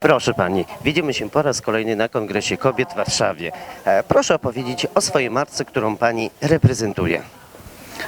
Proszę pani, widzimy się po raz kolejny na Kongresie Kobiet w Warszawie. E, Proszę opowiedzieć o swojej marce, którą pani reprezentuje.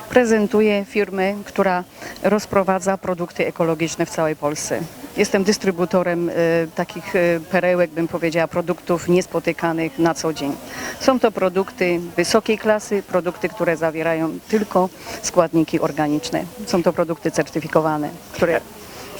Prezentuję firmę, która rozprowadza produkty ekologiczne w całej Polsce. Jestem dystrybutorem e, takich e, perełek, bym powiedziała, produktów niespotykanych na co dzień. Są to produkty wysokiej klasy, produkty, które zawierają tylko składniki organiczne. Są to produkty certyfikowane, które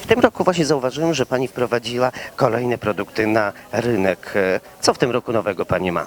W tym roku właśnie zauważyłem, że pani wprowadziła kolejne produkty na rynek. Co w tym roku nowego pani ma?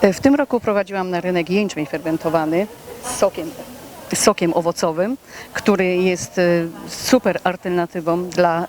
E, W tym roku prowadziłam na rynek jęczmień fermentowany z sokiem, sokiem owocowym, który jest e, super alternatywą dla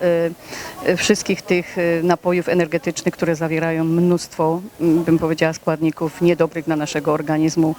e, e, wszystkich tych napojów energetycznych, które zawierają mnóstwo, m, bym powiedziała, składników niedobrych dla naszego organizmu.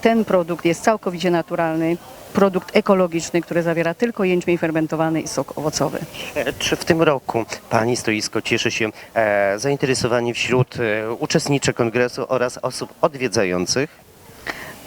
Ten produkt jest całkowicie naturalny. Produkt ekologiczny, który zawiera tylko jęczmień fermentowany i sok owocowy. E, Czy w tym roku pani stoisko cieszy się e, zainteresowaniem wśród e, uczestniczek kongresu oraz osób odwiedzających?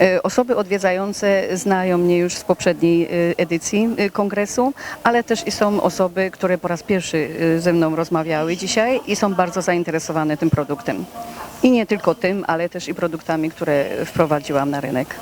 E, Osoby odwiedzające znają mnie już z poprzedniej e, edycji e, kongresu, ale też i są osoby, które po raz pierwszy ze mną rozmawiały dzisiaj i są bardzo zainteresowane tym produktem. I nie tylko tym, ale też i produktami, które wprowadziłam na rynek.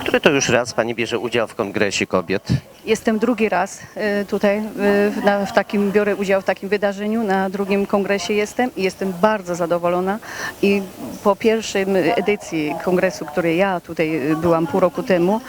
Który to już raz pani bierze udział w Kongresie Kobiet? Jestem drugi raz e, tutaj e, w- na, w takim, biorę udział w takim wydarzeniu, na drugim kongresie jestem i jestem bardzo zadowolona i po pierwszym edycji kongresu, który ja tutaj e, byłam pół roku temu,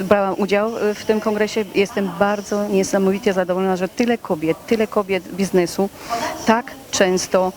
brałam udział w tym kongresie, jestem bardzo niesamowicie zadowolona, że tyle kobiet, tyle kobiet biznesu tak często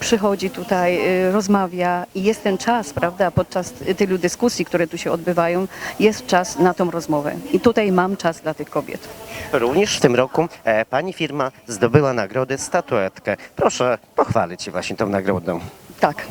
przychodzi tutaj, rozmawia i jest ten czas, prawda, podczas tylu dyskusji, które tu się odbywają, jest czas na tą rozmowę. I tutaj mam czas dla tych kobiet. Również w tym roku e, pani firma zdobyła nagrodę statuetkę. Proszę pochwalić się właśnie tą nagrodą. Tak.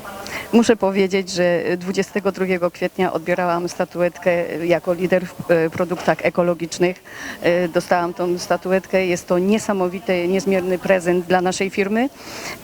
Muszę powiedzieć, że 22 kwietnia odbierałam statuetkę jako lider w e, produktach ekologicznych. E, Dostałam tą statuetkę. Jest to niesamowity, niezmierny prezent dla naszej firmy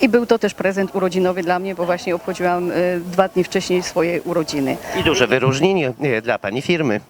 i był to też prezent urodzinowy dla mnie, bo właśnie obchodziłam e, dwa dni wcześniej swoje urodziny. I duże wyróżnienie dla pani firmy.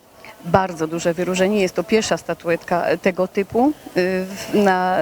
Bardzo duże wyróżnienie. Jest to pierwsza statuetka tego typu y, na,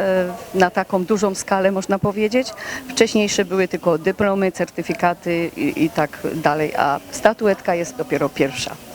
y, na taką dużą skalę, można powiedzieć. Wcześniejsze były tylko dyplomy, certyfikaty i, i tak dalej, a statuetka jest dopiero pierwsza.